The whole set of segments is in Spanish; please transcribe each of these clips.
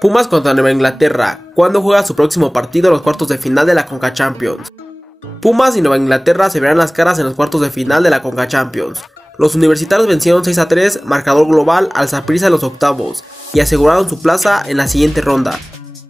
Pumas contra Nueva Inglaterra. ¿Cuándo juega su próximo partido en los cuartos de final de la Conca Champions? Pumas y Nueva Inglaterra se verán las caras en los cuartos de final de la Conca Champions. Los universitarios vencieron 6 a 3, marcador global, al Saprissa en los octavos y aseguraron su plaza en la siguiente ronda.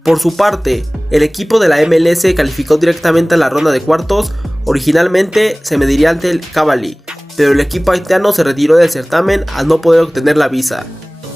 Por su parte, el equipo de la MLS calificó directamente a la ronda de cuartos. Originalmente se mediría ante el Cavalry, pero el equipo haitiano se retiró del certamen al no poder obtener la visa.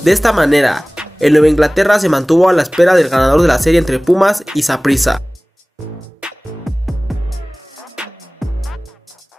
De esta manera, el Nueva Inglaterra se mantuvo a la espera del ganador de la serie entre Pumas y Saprissa.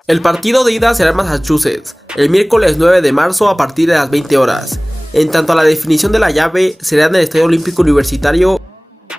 El partido de ida será en Massachusetts, el miércoles 9 de marzo a partir de las 20 horas. En tanto a la definición de la llave, será en el Estadio Olímpico Universitario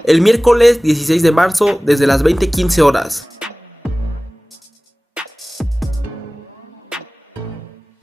el miércoles 16 de marzo desde las 20.15 horas.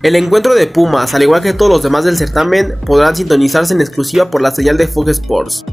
El encuentro de Pumas, al igual que todos los demás del certamen, podrán sintonizarse en exclusiva por la señal de Fox Sports.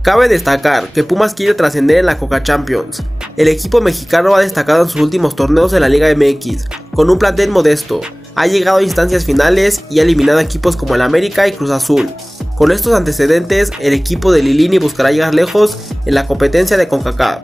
Cabe destacar que Pumas quiere trascender en la Coca Champions. El equipo mexicano ha destacado en sus últimos torneos en la Liga MX, con un plantel modesto. Ha llegado a instancias finales y ha eliminado equipos como el América y Cruz Azul. Con estos antecedentes, el equipo de Lilini buscará llegar lejos en la competencia de CONCACAF.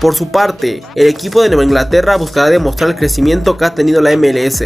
Por su parte, el equipo de Nueva Inglaterra buscará demostrar el crecimiento que ha tenido la MLS,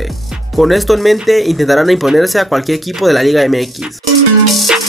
con esto en mente intentarán imponerse a cualquier equipo de la Liga MX.